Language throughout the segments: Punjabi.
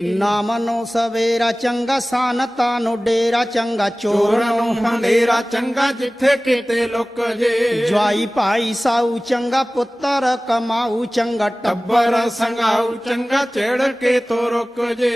ਨਾਮ ਨੂੰ ਸਵੇਰਾ ਚੰਗਾ ਸਾਨਤਾ ਨੂੰ ਡੇਰਾ ਚੰਗਾ ਚੋਰ ਨੂੰ ਹਨੇਰਾ ਚੰਗਾ ਜਿੱਥੇ ਕਿਤੇ ਲੁਕ ਜੇ। ਜਵਾਈ ਭਾਈ ਸਾਊ ਚੰਗਾ ਪੁੱਤਰ ਕਮਾਊ ਚੰਗਾ ਟੱਬਰ ਸੰਗਾਉ ਚੰਗਾ ਛੇੜ ਕੇ ਤੋ ਰੁਕ ਜੇ।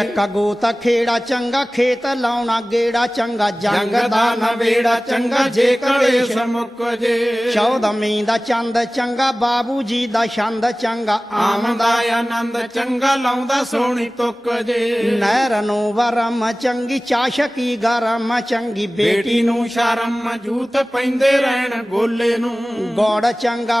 ਇੱਕ ਗੋਤਾ ਖੇੜਾ ਚੰਗਾ ਖੇਤ ਲਾਉਣਾ ਗੇੜਾ ਚੰਗਾ ਜੰਗ ਦਾ ਨਵੇੜਾ ਚੰਗਾ ਜੇ ਕਲੇਸ਼ ਮੁੱਕ ਜੇ। ਚੌਦਵੀਂ ਦਾ ਚੰਦ ਚੰਗਾ ਬਾਬੂ ਜੀ ਦਾ ਛੰਦ ਚੰਗਾ ਆਮਦਾ ਆਨੰਦ ਚੰਗਾ ਲਾਉਂਦਾ ਸੋਹਣੀ ਤੁੱਕ ਜੇ ਨਹਿਰ ਨੂੰ ਵਰਮ ਚੰਗੀ ਚਾਸ਼ਕੀ ਗਰਮ ਚੰਗੀ ਬੇਟੀ ਨੂੰ ਸ਼ਰਮ ਜੂਤ ਪੈਂਦੇ ਰਹਿਣ ਗੋਲੇ ਨੂੰ ਗੋੜ ਚੰਗਾ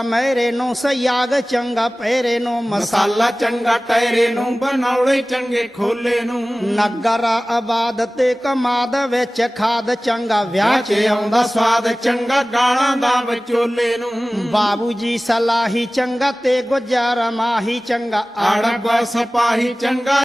ਮਹਿਰੇ ਨੂੰ ਸਿਆਗ ਚੰਗਾ ਪਹਿਰੇ ਨੂੰ ਮਸਾਲਾ ਚੰਗਾ ਟੈਰੇ ਨੂੰ ਬਣਾਉਲੇ ਚੰਗੇ ਖੋਲੇ ਨੂੰ ਨਗਰ ਆਬਾਦ ਤੇ ਕਮਾਦ ਵਿੱਚ ਖਾਦ ਚੰਗਾ ਵਿਆਹ ਚ ਆਉਂਦਾ ਸਵਾਦ ਚੰਗਾ ਗਾਲਾਂ ਦਾ ਵਿਚੋਲੇ ਨੂੰ ਬਾਬੂ ਜੀ ਸਲਾਹੀ ਚੰਗਾ ਤੇ ਗੁਜਰ ਮਾਹੀ ਚੰਗਾ ਅੜਬ ਸਪਾਹੀ ਚੰਗਾ